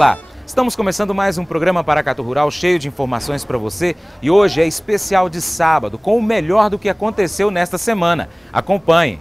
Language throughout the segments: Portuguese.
Olá, estamos começando mais um programa Paracato Rural cheio de informações para você e hoje é especial de sábado com o melhor do que aconteceu nesta semana. Acompanhe!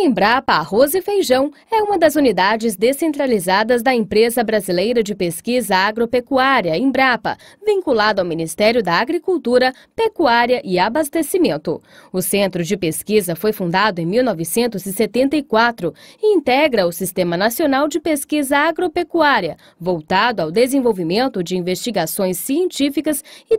Embrapa Arroz e Feijão é uma das unidades descentralizadas da Empresa Brasileira de Pesquisa Agropecuária, Embrapa, vinculada ao Ministério da Agricultura, Pecuária e Abastecimento. O centro de pesquisa foi fundado em 1974 e integra o Sistema Nacional de Pesquisa Agropecuária, voltado ao desenvolvimento de investigações científicas e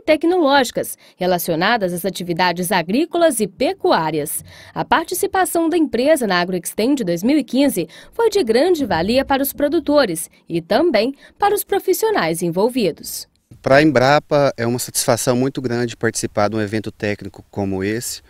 tecnológicas relacionadas às atividades agrícolas e pecuárias. A participação da empresa na AgroExtend 2015 foi de grande valia para os produtores e também para os profissionais envolvidos. Para a Embrapa é uma satisfação muito grande participar de um evento técnico como esse,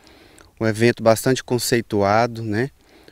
um evento bastante conceituado, né?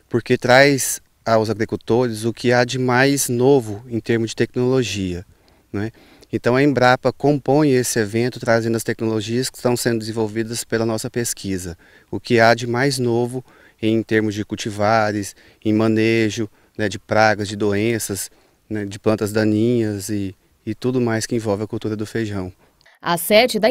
porque traz aos agricultores o que há de mais novo em termos de tecnologia. Né? Então a Embrapa compõe esse evento trazendo as tecnologias que estão sendo desenvolvidas pela nossa pesquisa, o que há de mais novo em termos de cultivares, em manejo né, de pragas, de doenças, né, de plantas daninhas e, e tudo mais que envolve a cultura do feijão. A sede da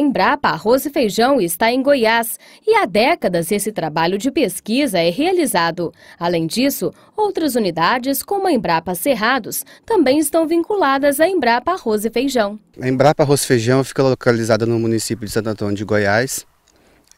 Embrapa Arroz e Feijão está em Goiás e há décadas esse trabalho de pesquisa é realizado. Além disso, outras unidades, como a Embrapa Cerrados, também estão vinculadas à Embrapa Arroz e Feijão. A Embrapa Arroz e Feijão fica localizada no município de Santo Antônio de Goiás.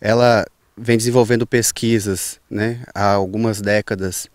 Ela vem desenvolvendo pesquisas né, há algumas décadas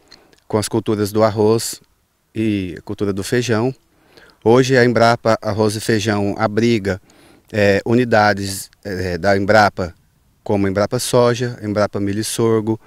com as culturas do arroz e a cultura do feijão. Hoje a Embrapa Arroz e Feijão abriga é, unidades é, da Embrapa, como Embrapa Soja, Embrapa Milho e Sorgo,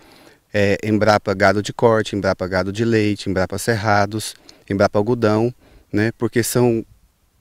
é, Embrapa Gado de Corte, Embrapa Gado de Leite, Embrapa Cerrados, Embrapa Algodão, né, porque são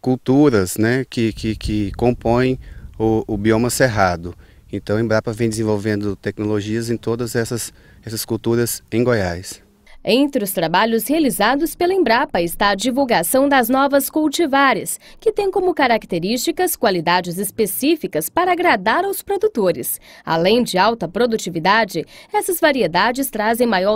culturas né, que, que, que compõem o, o bioma cerrado. Então a Embrapa vem desenvolvendo tecnologias em todas essas, essas culturas em Goiás. Entre os trabalhos realizados pela Embrapa está a divulgação das novas cultivares, que têm como características qualidades específicas para agradar aos produtores. Além de alta produtividade, essas variedades trazem maior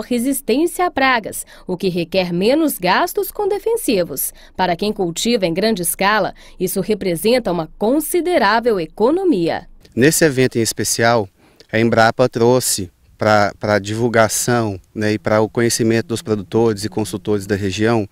resistência a pragas, o que requer menos gastos com defensivos. Para quem cultiva em grande escala, isso representa uma considerável economia. Nesse evento em especial, a Embrapa trouxe para a divulgação né, e para o conhecimento dos produtores e consultores da região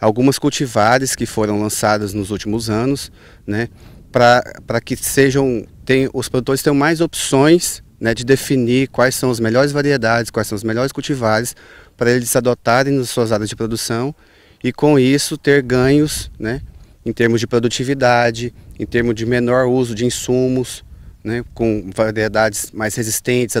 algumas cultivares que foram lançadas nos últimos anos, né, para que sejam, tem, os produtores tenham mais opções né, de definir quais são as melhores variedades, quais são os melhores cultivares para eles adotarem nas suas áreas de produção e com isso ter ganhos né, em termos de produtividade, em termos de menor uso de insumos, né, com variedades mais resistentes a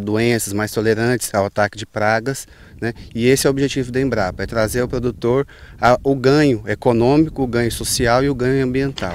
doenças, mais tolerantes ao ataque de pragas. Né, e esse é o objetivo da Embrapa, é trazer ao produtor a, o ganho econômico, o ganho social e o ganho ambiental.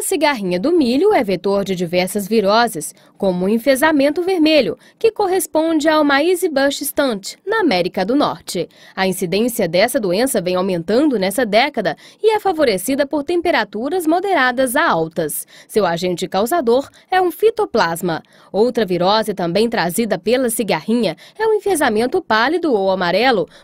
A cigarrinha do milho é vetor de diversas viroses, como o enfesamento vermelho, que corresponde ao maize bush stunt, na América do Norte. A incidência dessa doença vem aumentando nessa década e é favorecida por temperaturas moderadas a altas. Seu agente causador é um fitoplasma. Outra virose também trazida pela cigarrinha é o enfesamento pálido ou amarelo,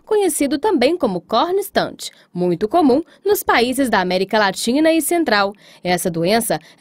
conhecido também como corn stunt, muito comum nos países da América Latina e Central. Essa doença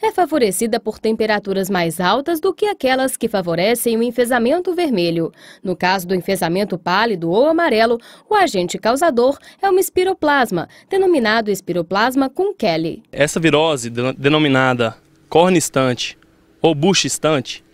é favorecida por temperaturas mais altas do que aquelas que favorecem o enfesamento vermelho. No caso do enfesamento pálido ou amarelo, o agente causador é uma espiroplasma, denominado espiroplasma com Kelly. Essa virose, denominada cornistante ou buchistante,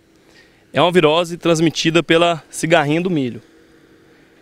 é uma virose transmitida pela cigarrinha do milho.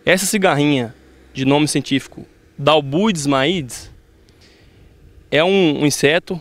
Essa cigarrinha, de nome científico Dalbuides maides, é um, um inseto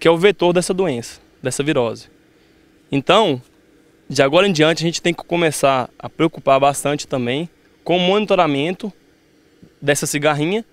que é o vetor dessa doença, dessa virose. Então, de agora em diante, a gente tem que começar a preocupar bastante também com o monitoramento dessa cigarrinha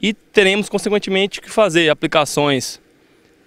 e teremos, consequentemente, que fazer aplicações,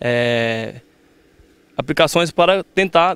é, aplicações para tentar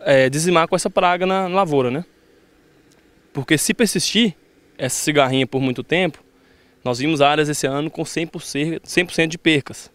é, dizimar com essa praga na lavoura, né? Porque se persistir essa cigarrinha por muito tempo, nós vimos áreas esse ano com 100%, 100 de percas.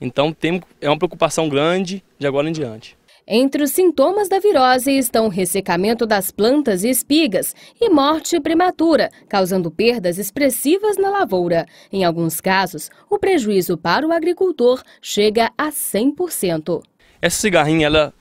Então tem, é uma preocupação grande de agora em diante. Entre os sintomas da virose estão ressecamento das plantas e espigas e morte prematura, causando perdas expressivas na lavoura. Em alguns casos, o prejuízo para o agricultor chega a 100%. Essa cigarrinha, ela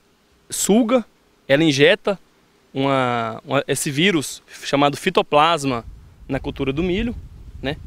suga, ela injeta uma, uma, esse vírus chamado fitoplasma na cultura do milho, né?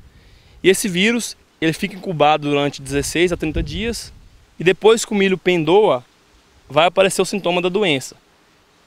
E esse vírus, ele fica incubado durante 16 a 30 dias e depois que o milho pendoa, vai aparecer o sintoma da doença.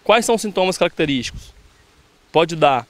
Quais são os sintomas característicos? Pode dar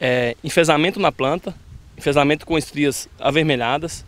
é, enfesamento na planta, enfesamento com estrias avermelhadas,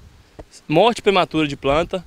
morte prematura de planta,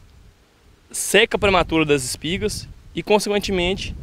seca prematura das espigas e, consequentemente,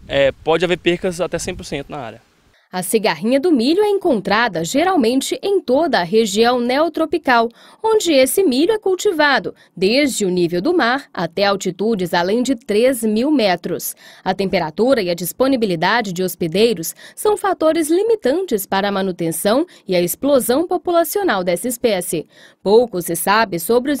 é, pode haver percas até 100% na área. A cigarrinha do milho é encontrada geralmente em toda a região neotropical, onde esse milho é cultivado, desde o nível do mar até altitudes além de 3 mil metros. A temperatura e a disponibilidade de hospedeiros são fatores limitantes para a manutenção e a explosão populacional dessa espécie. Pouco se sabe sobre os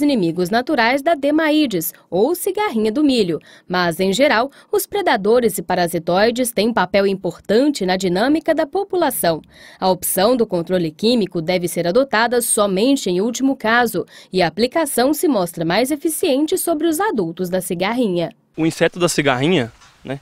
inimigos naturais da Demaídes, ou cigarrinha do milho, mas, em geral, os predadores e parasitoides têm papel importante na dinâmica população. A opção do controle químico deve ser adotada somente em último caso e a aplicação se mostra mais eficiente sobre os adultos da cigarrinha. O inseto da cigarrinha, né?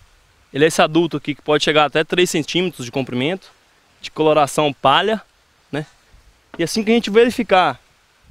Ele é esse adulto aqui que pode chegar até 3 centímetros de comprimento, de coloração palha, né? E assim que a gente verificar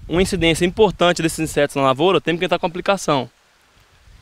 uma incidência importante desses insetos na lavoura, temos que entrar com aplicação.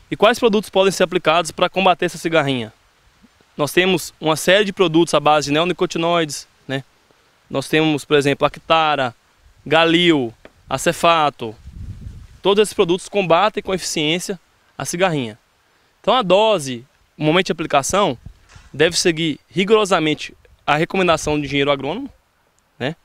E quais produtos podem ser aplicados para combater essa cigarrinha? Nós temos uma série de produtos à base de neonicotinoides, né? Nós temos, por exemplo, Actara, Galil, Acefato. Todos esses produtos combatem com eficiência a cigarrinha. Então a dose, o momento de aplicação, deve seguir rigorosamente a recomendação do engenheiro agrônomo, né?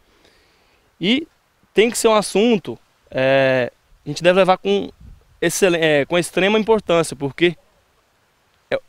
E tem que ser um assunto, é, a gente deve levar com, é, com extrema importância, porque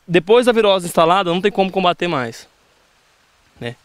depois da virose instalada, não tem como combater mais. Né?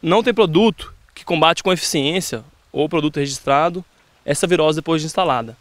Não tem produto que combate com eficiência ou produto registrado essa virose depois de instalada.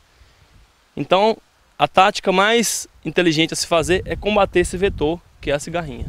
Então, a tática mais inteligente a se fazer é combater esse vetor, que é a cigarrinha.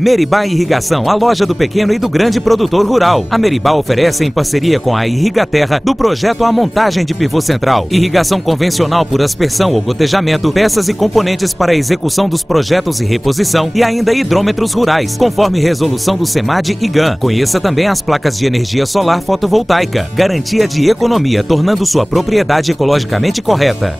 Meribá Irrigação, a loja do pequeno e do grande produtor rural. A Meribá oferece em parceria com a Irrigaterra do projeto a montagem de pivô central, irrigação convencional por aspersão ou gotejamento, peças e componentes para a execução dos projetos e reposição e ainda hidrômetros rurais, conforme resolução do SEMAD e GAN. Conheça também as placas de energia solar fotovoltaica, garantia de economia, tornando sua propriedade ecologicamente correta.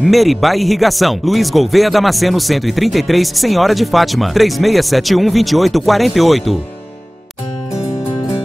Meribá Irrigação, Luiz Gouveia Damasceno 133, Senhora de Fátima, 3671 28 48.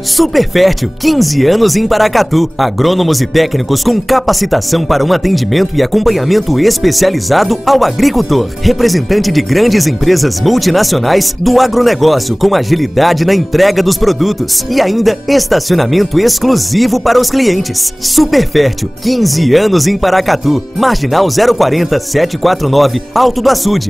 Super Fértil, 15 anos em Paracatu. Agrônomos e técnicos com capacitação para um atendimento e acompanhamento especializado ao agricultor. Representante de grandes empresas multinacionais do agronegócio com agilidade na entrega dos produtos e ainda estacionamento exclusivo para os clientes. Super Fértil, 15 anos em Paracatu. Marginal 040 749 Alto do Açude,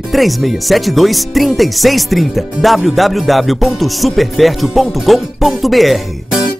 3672 3630 Hey.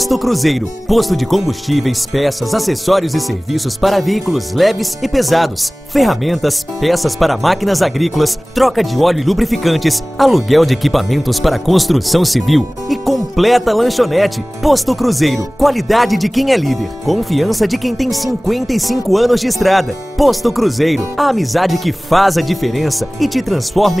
Posto Cruzeiro, posto de combustíveis, peças, acessórios e serviços para veículos leves e pesados, ferramentas, peças para máquinas agrícolas, troca de óleo e lubrificantes, aluguel de equipamentos para construção civil e completa lanchonete. Posto Cruzeiro, qualidade de quem é líder, confiança de quem tem 55 anos de estrada. Posto Cruzeiro, a amizade que faz a diferença e te transforma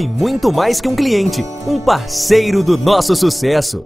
em muito mais que um cliente, um parceiro do nosso sucesso.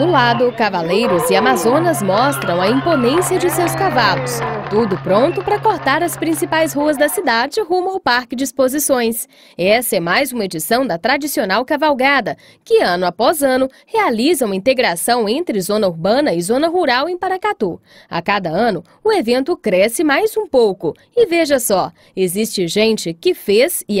Todo lado, cavaleiros e amazonas mostram a imponência de seus cavalos. Tudo pronto para cortar as principais ruas da cidade rumo ao Parque de Exposições. Essa é mais uma edição da tradicional cavalgada, que ano após ano realiza uma integração entre zona urbana e zona rural em Paracatu. A cada ano, o evento cresce mais um pouco. E veja só, existe gente que fez e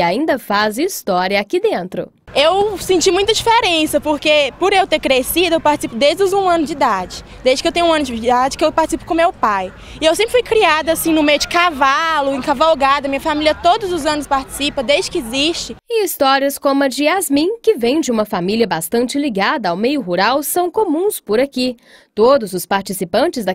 ainda faz história aqui dentro. Eu senti muita diferença, porque por eu ter crescido, eu participo desde os um ano de idade. Desde que eu tenho um ano de idade, que eu participo com meu pai. E eu sempre fui criada assim no meio de cavalo, em cavalgada. Minha família todos os anos participa, desde que existe. E histórias como a de Yasmin, que vem de uma família bastante ligada ao meio rural, são comuns por aqui. Todos os participantes da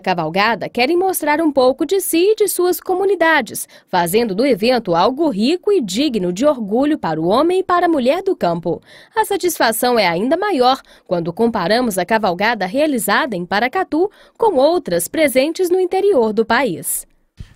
cavalgada querem mostrar um pouco de si e de suas comunidades, fazendo do evento algo rico e digno de orgulho para o homem e para a mulher do campo. A satisfação é ainda maior quando comparamos a cavalgada realizada em Paracatu com outras presentes no interior do país.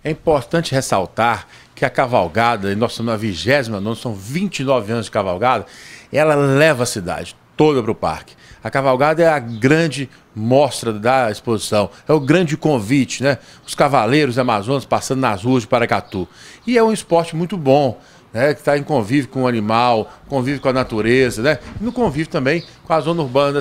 É importante ressaltar que a cavalgada, estamos na vigésima, não são 29 anos de cavalgada, ela leva a cidade toda para o parque. A cavalgada é a grande mostra da exposição, é o grande convite, né? Os cavaleiros amazonas passando nas ruas de Paracatu. E é um esporte muito bom, né? Que está em convívio com o animal, convive com a natureza, né? E no convívio também com a zona urbana da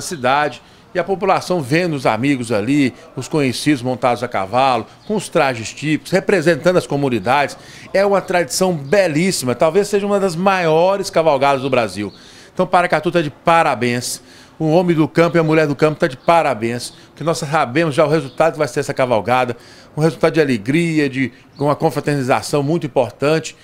cidade. E a população vendo os amigos ali, os conhecidos montados a cavalo, com os trajes típicos, representando as comunidades. É uma tradição belíssima, talvez seja uma das maiores cavalgadas do Brasil. Então Paracatu está de parabéns o homem do campo e a mulher do campo está de parabéns, porque nós sabemos já o resultado que vai ser essa cavalgada, um resultado de alegria, de uma confraternização muito importante.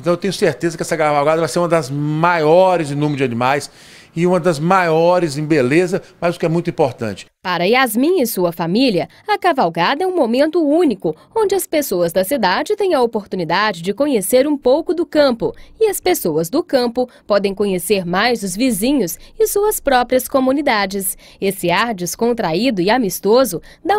Então eu tenho certeza que essa cavalgada vai ser uma das maiores em número de animais e uma das maiores em beleza, mas o que é muito importante. Para Yasmin e sua família, a cavalgada é um momento único, onde as pessoas da cidade têm a oportunidade de conhecer um pouco do campo e as pessoas do campo podem conhecer mais os vizinhos e suas próprias comunidades. Esse ar descontraído e amistoso dá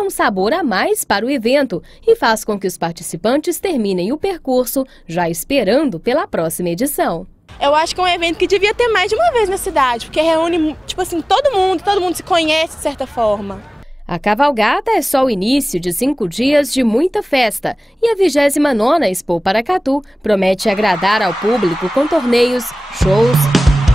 um sabor a mais para o evento e faz com que os participantes terminem o percurso já esperando pela próxima edição. Eu acho que é um evento que devia ter mais de uma vez na cidade, porque reúne, tipo assim, todo mundo, todo mundo se conhece de certa forma. A cavalgada é só o início de cinco dias de muita festa e a 29 Expo Paracatu promete agradar ao público com torneios, shows.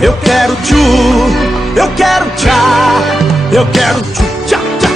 Eu quero tchu, eu quero tchá, eu quero tchu, tchá, tchá,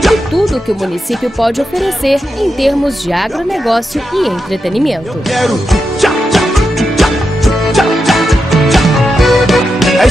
tchá. E tudo que o município pode oferecer em termos de agronegócio e entretenimento. Eu quero tchu, tchá.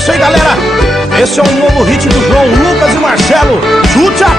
Isso aí, galera. Esse é um novo hit do João Lucas e Marcelo.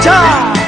Tchau,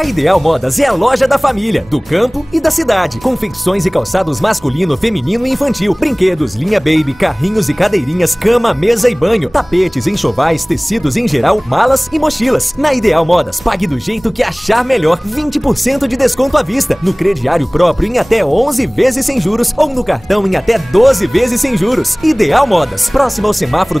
A Ideal Modas é a loja da família, do campo e da cidade. Confecções e calçados masculino, feminino e infantil. Brinquedos, linha baby, carrinhos e cadeirinhas, cama, mesa e banho. Tapetes, enxovais, tecidos em geral, malas e mochilas. Na Ideal Modas, pague do jeito que achar melhor. 20% de desconto à vista. No crediário próprio em até 11 vezes sem juros ou no cartão em até 12 vezes sem juros. Ideal Modas, próximo ao semáforo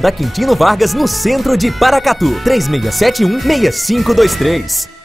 da Quintino Vargas, no centro de Paracatu. 3671 6523.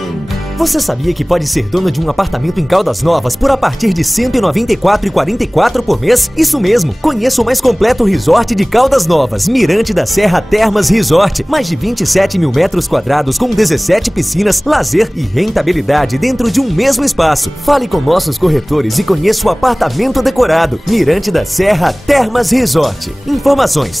Você sabia que pode ser dono de um apartamento em Caldas Novas por a partir de R$ 194,44 por mês? Isso mesmo! Conheça o mais completo resort de Caldas Novas, Mirante da Serra Termas Resort. Mais de 27 mil metros quadrados com 17 piscinas, lazer e rentabilidade dentro de um mesmo espaço. Fale com nossos corretores e conheça o apartamento decorado. Mirante da Serra Termas Resort. Informações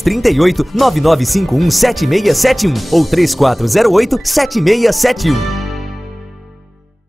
38 9951 7671 ou 3408 7671.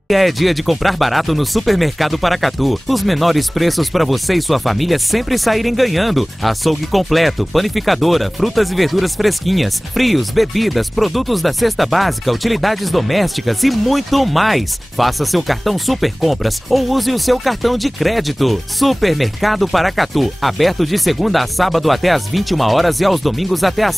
É dia de comprar barato no Supermercado Paracatu. Os menores preços para você e sua família sempre saírem ganhando. Açougue completo, panificadora, frutas e verduras fresquinhas, frios, bebidas, produtos da cesta básica, utilidades domésticas e muito mais. Faça seu cartão Super Compras ou use o seu cartão de crédito. Supermercado Paracatu, aberto de segunda a sábado até às 21 horas e aos domingos até às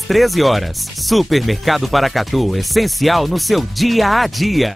13 horas. Supermercado Paracatu, essencial no seu dia a dia.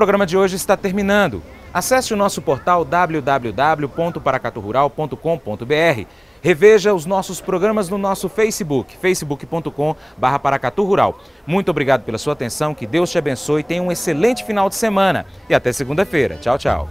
Programa de hoje está terminando. Acesse o nosso portal www.paracaturural.com.br. Reveja os nossos programas no nosso Facebook, facebook.com.br paracaturural. Muito obrigado pela sua atenção, que Deus te abençoe, tenha um excelente final de semana e até segunda-feira. Tchau, tchau.